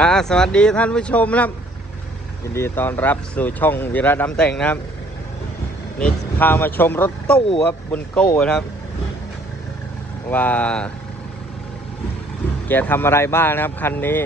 อ่าสวัสดีท่านผู้ชมนะครับยินดีต้อนรับสู่ช่องวิระดำแต่งนะครับ นี่พามาชมรถตู้ครับบุนโก้นะครับ ว่าแกทำอะไรบ้างนะครับคันนี้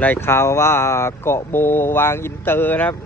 ได้ข่าวว่าเกาะโบวางอินเตอร์นะครับ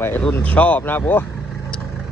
วัยรุ่นชอบนะครับโอ้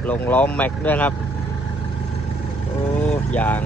ลงล้อมแม็กด้วยนะครับ โอ้ยาง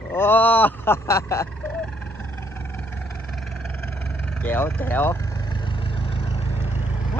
โอ้แจ๋วแจ๋ว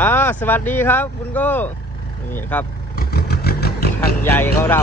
อ่าสวัสดีครับคุณโก้นี่ครับทางใหญ่เขาเรา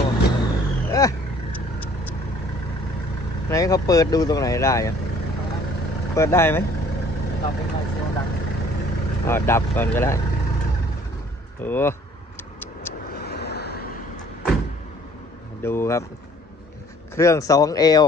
เอ๊ะไหนเขาเปิดดูตรงไหนได้อะเปิดได้ไหมเราเป็นไมเซลดังอ๋อดับก่อนก็ได้โอ้ดูครับเค รื่องสองเอล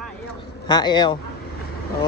ห้าเอลห้าเอลโอ้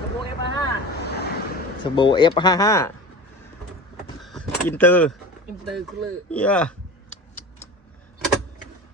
กระโปรงเอฟห้าสบู่เอฟห้าห้าอินเตอร์ อินเตอร์คูลเลอร์เหี้ยอะ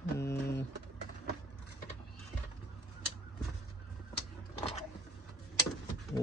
อืมโอ้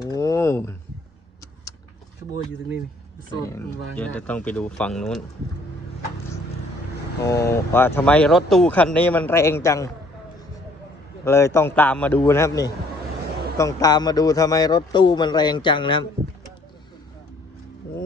กระโปรงอยู่ตรงนี้นี่โซนมันวางเดี๋ยวได้จะต้องไปดูฝั่งนู้น โอ้ว่าทำไมรถตู้คันนี้มันแรงจัง เลยต้องตามมาดูนะครับนี่ ต้องตามมาดูทำไมรถตู้มันแรงจังนะครับโอ้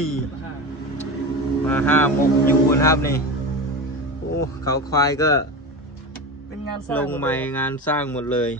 นี่ห้ามาห้าโมงอยู่นะครับนี่โอ้เขาควายก็ เป็นงานสร้างลงใหม่งานสร้างหมดเลย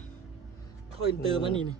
ท่ออินเตอร์มานี่นี่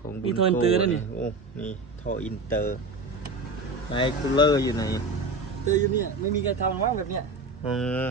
ของมีบุญท่ออินเตอร์ด้วยนี่ โอ้นี่ท่ออินเตอร์ไมคูลเลอร์อยู่ไหน เตอร์อยู่เนี่ยไม่มีใครทำว่างแบบเนี้ยอืม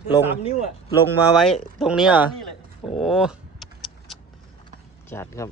แค่ลง สามนิ้วอะลงมาไว้ตรงเนี้ยเหรอนี่เลยโอ้ จัดครับ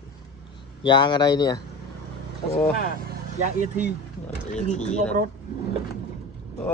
ยางอะไรเนี่ยหกสิบห้ายางเอทีเอถึงทีถึงออฟรถโอ้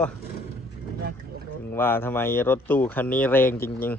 ยางถึงออฟรถถึงว่าทำไมรถตู้คันนี้แรงจริง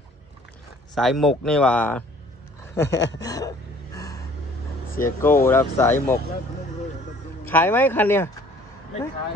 ๆ สายหมกนี่หว่า เสียโก้รับสายหมก แล้วไม่รู้เลยขายไหมคันเนี่ยไม่ขาย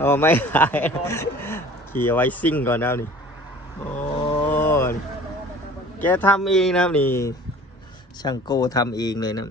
อ๋อไม่ขาย ขี่เอาไว้ซิ่งก่อนนะครับนี่ โอ้นี่แกทำเองนะครับนี่ ช่างโก้ทำเองเลยนะ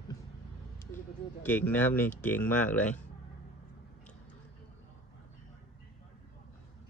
เก่งนะครับนี่ เก่งมากเลย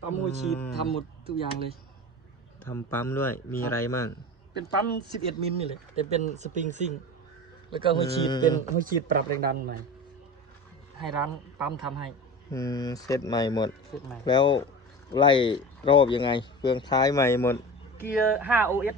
ปั๊มหัวฉีดทำหมดทุกอย่างเลย ทำปั๊มด้วย มีอะไรบ้าง เป็นปั๊ม 11 มิลนี่เลย แต่เป็นสปริงซิ่ง แล้วก็หัวฉีดอืมเป็นหัวฉีดปรับแรงดันใหม่ให้ร้านปั๊มทำให้ อืมเซตใหม่หมดเสร็จใหม่แล้วไล่รอบยังไงเฟืองท้ายใหม่หมด เกียร์ 5 OS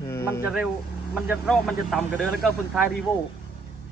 อืมันจะเร็ว มันจะรอบมันจะต่ำกว่าเดิมแล้วก็เฟืองท้ายรีโว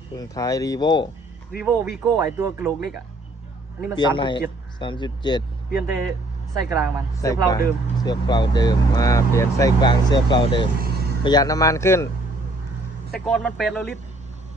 เฟืองท้ายรีโวรีโววีโก้ไอตัวกระโหลกเล็กอะ อันนี้มันเปลี่ยนใหม่3.7สามจุดเจ็ด เปลี่ยนแต่ไส้กลางมันเสื้อเพลาเดิม เสื้อเปล่าเดิมมาเปลี่ยนไส้กลางเสื้อเปล่าเดิม ประหยัดน้ำมันขึ้น แต่ก่อนมัน8โลลิตร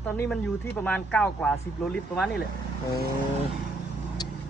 ตอนนี้มันอยู่ที่ประมาณ 9 กว่า 10โลลิตรประมาณนี้แหละ อืมแ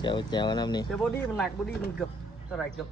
จ๋วแจ๋วนะนี่ แต่บอดี้มันหนักบอดี้มันเกือบเท่าไหร่เกือบ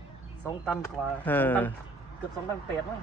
2ตันกว่าเออ สองตันเกือบ2ตันแปดมั้ง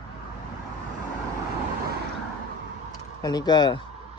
อันนี้ก็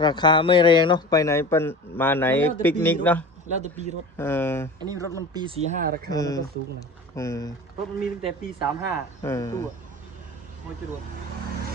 ราคาไม่แรงเนาะไปไหนเป็นมาไหนแล้วแต่ปิกนิกเนาะแล้วแต่ปีรถ เออ อันนี้รถมันปี45ราคาอืมมันก็สูงหน่อยอืม รถมันมีตั้งแต่ปี35เออตู้อะโอ้ยจรวด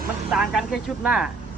มันต่างกันแค่ชุดหน้า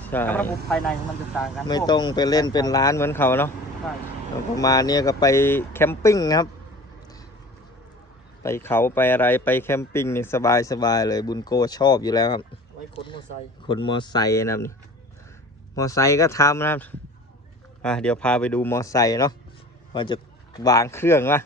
ใช่กับระบบภายในมันจะต่างกันไม่ต้องไปเล่นเป็นร้านเหมือนเขาเนาะใช่ ประมาณเนี้ยก็ไปแคมปิ้งครับ ไปเขาไปอะไรไปแคมปิ้งนี่สบายสบายเลยบุญโกชอบอยู่แล้วครับไว้ขนมอเตอร์ไซค์คนมอไซค์นะครับนี่มอไซค์ก็ทำนะครับอะเดี๋ยวพาไปดูมอไซค์เนาะว่าจะวางเครื่องวะ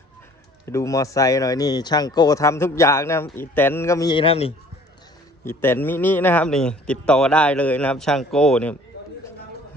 ไปดูมอไซค์หน่อยนี่ช่างโก้ทำทุกอย่างนะครับอีแตนก็มีนะครับนี่อีแตนมินินะครับนี่ ติดต่อได้เลยนะครับ ช่างโก้เนี่ย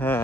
อ่า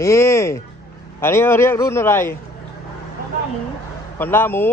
นี่ อันนี้เขาเรียกรุ่นอะไรหน้าหมูฮอนด้าหมู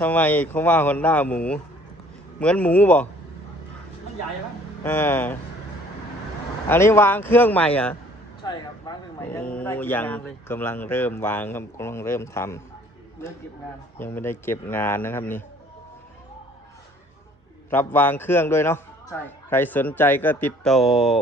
ทำไมเขาว่าฮอนด้าหมู เหมือนหมูบ่มันใหญ่มั้งอ่าอันนี้วางเครื่องใหม่อะใช่ครับร้านเป็นใหม่โอ้ยังไม่ได้เก็บยังงานเลยกำลังเริ่มวางครับกำลังเริ่มทำเรื่องเก็บงานยังไม่ได้เก็บงานนะครับนี่ รับวางเครื่องด้วยเนาะ ใช่ ใครสนใจก็ติดต่อ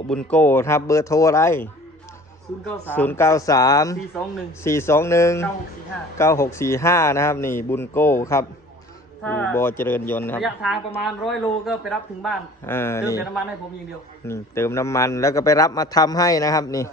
บุญโก้ครับเบอร์โทรอะไร0 ศูนย์เก้าสามศูนย์เก้าสามสี่สองหนึ่งสี่สองหนึ่งเก้าหกสี่ห้าเก้าหกสี่ห้านะครับ นี่บุญโก้ครับถ้าอู่บอเจริญยนต์ครับระยะทางประมาณร้อยโลก็ไปรับถึงบ้านอ่าเติมนี่แต่น้ำมันให้ผมอย่างเดียวนี่เติมน้ำมันแล้วก็ไปรับมาทำให้นะครับนี่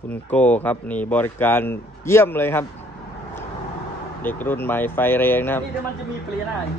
คุณโก้ครับนี่บริการเยี่ยมเลยครับ เด็กรุ่นใหม่ไฟแรงนะครับ นี่เดี๋ยวมันจะมีเปลี่ยนหน้าอีก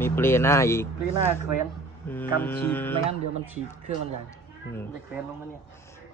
มีเปลี่ยนหน้าอีกเปลี่ยนหน้าแขวนอืมกันฉีดไม่งั้นเดี๋ยวมันฉีดเครื่องมันใหญ่อืม มันจะแขวนลงมาเนี่ย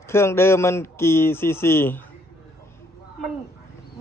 เครื่องเดิมมันกี่ซีซี มัน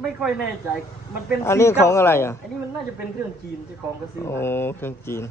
ไม่ค่อยแน่ใจ มันเป็นอันนี้4ของอะไรอะ อันนี้มันน่าจะเป็นเครื่องจีนเจ้าของก็ซื้อโอ้ มาเครื่องจีน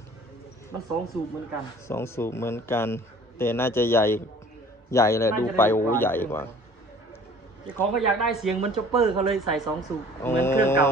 มันสองสูบเหมือนกันสองสูบเหมือนกัน แต่น่าจะใหญ่ ใหญ่เลยน่าจะดูไปเร็วโอ้กว่าใหญ่กว่า เจ้าของก็อยากได้เสียงเหมือนช็อปเปอร์เขาเลยใส่สองสูบโอ้ เหมือนเครื่องเก่า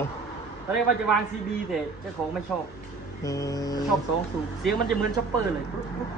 ตอนแรกว่าจะวางซีบีแต่เจ้าของไม่ชอบ อืมชอบสองสูบเสียงมันจะเหมือนช็อปเปอร์เลยปุ๊บปุ๊บ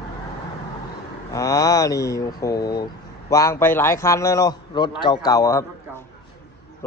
อ่านี่โอ้โห วางไปหลายคันเลยเนาะรถเก่าๆอะครับรถเก่า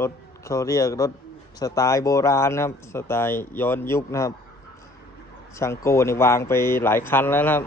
รถเขาเรียกรถสไตล์โบราณนะครับ สไตล์ย้อนยุคนะครับช่างโก้นี่วางไปหลายคันแล้วนะครับ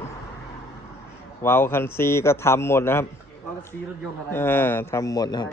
เวาคันซีก็ทำหมดนะครับเราก็ซีรถยนต์อะไรเออทำหมดนะครับ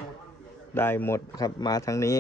ได้หมดได้หมดครับมาทางนี้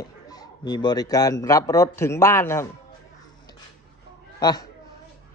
มีบริการรับรถถึงบ้านนะครับอะ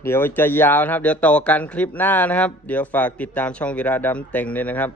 เดี๋ยวจะยาวนะครับ เดี๋ยวต่อกันคลิปหน้านะครับ เดี๋ยวฝากติดตามช่องวิราดำแต่งด้วยนะครับ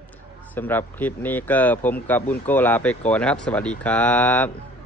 สำหรับคลิปนี้ก็ผมกับบุญโกลาไปก่อนนะครับ สวัสดีครับ